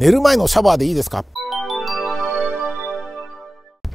寝る前のシャワーでいいですか？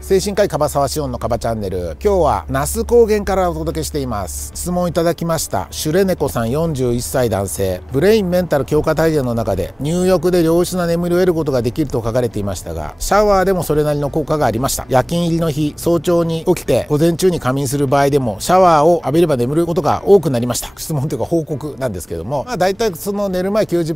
精神科医樺沢志音のカバチャンネル。今日は那須高原からお届けしています。質問いただきました。シュレネコさん41歳男性。ブレインメンタル強化体験の中で入浴で良質な眠りを得ることができると書かれていましたがシャワーでもそれなりの効果がありました。夜勤入りの日早朝に起きて午前中に仮眠する場合でもシャワーを浴びれば眠ることが多くなりました。質問というか報告なんですけども。まあ大体その寝る前90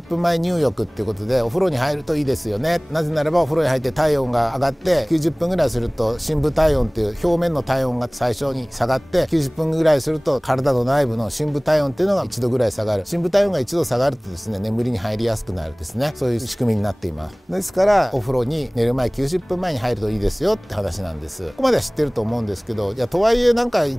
分前入浴っていうことでお風呂に入るといいですよね。なぜならばお風呂に入って体温が上がって90分ぐらいするとと深部体温っていう表面の体温が最初に下がって90分ぐらいすると体の内部の深部体温っていうのが1度ぐらい下がる。深部体温が1度下がるとですね眠りに入りやすくなるですね。そういう仕組みになっています。ですからお風呂に寝る前90分前に入るといいですよって話なんです。ここまでは知ってると思うんですけどいやとはいえなんかい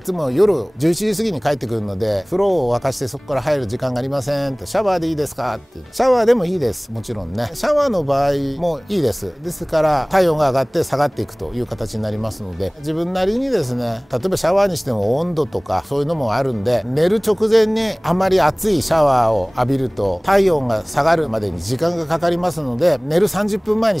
つも夜11時過ぎに帰ってくるので風呂を沸かしてそこから入る時間がありませんってシャワーでいいですかってシャワーでもいいです。もちろんね。シャワーの場合もいいです。ですから体温が上がって下がっていくという形になりますので自分なりにですね例えばシャワーにしても温度とかそういうのもあるんで寝る直前にあまり熱いシャワーを浴びると体温が下がるまでに時間がかかりますので寝る30分前に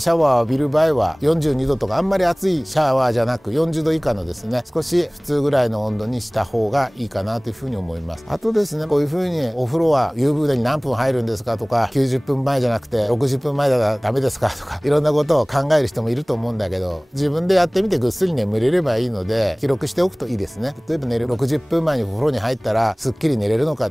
シャワーを浴びる場合は42度とかあんまり熱いシャワーじゃなく40度以下のですね少し普通ぐらいの温度にした方がいいかなというふうに思います。あとですねこういうふうにお風呂は湯船に何分入るんですかとか90分前じゃなくて60分前だからダメですかとかいろんなことを考える人もいると思うんだけど自分でやってみてぐっすり眠れればいいので記録しておくといいですね。例えば寝る60分前にお風呂に入ったらすっきり寝れるのかっ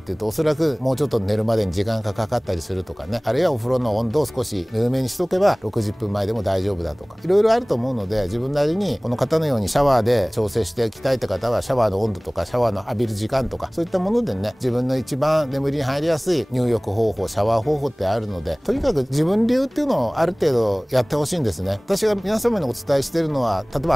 ていうとおそらくもうちょっと寝るまでに時間がかかったりするとかね。あるいはお風呂の温度を少しぬるめにしとけば60分前でも大丈夫だとか。いろいろあると思うので自分なりにこの方のようにシャワーで調整していきたいって方はシャワーの温度とかシャワーの浴びる時間とかそういったものでね自分の一番眠りに入りやすい入浴方法シャワー方法ってあるのでとにかく自分流っていうのをある程度やってほしいんですね。私が皆様にお伝えしてるのは例えば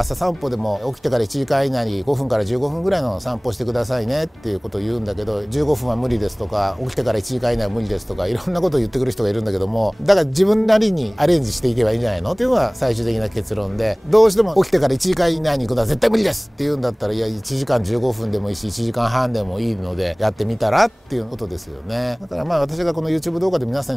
朝散歩でも起きてから1時間以内に5分から15分ぐらいの散歩してくださいねっていうことを言うんだけど15分は無理ですとか起きてから1時間以内は無理ですとかいろんなことを言ってくる人がいるんだけどもだから自分なりにアレンジしていけばいいんじゃないの？っていうのが最終的な結論でどうしても起きてから1時間以内に行くのは絶対無理ですって言うんだったらいや1時間15分でもいいし1時間半でもいいのでやってみたらっていうことですよね。だからまあ私がこの YouTube 動画で皆さん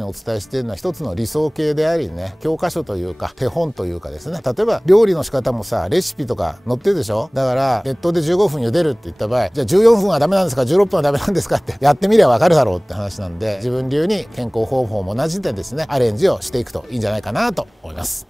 にお伝えしているのは一つの理想形でありね教科書というか手本というかですね。例えば料理の仕方もさレシピとか載ってるでしょ？だから熱湯で15分茹でるって言った場合じゃあ14分はダメなんですか？16分はダメなんですか？ってやってみりゃわかるだろうって話なんで自分流に健康方法も同じでですねアレンジをしていくといいんじゃないかなと思います。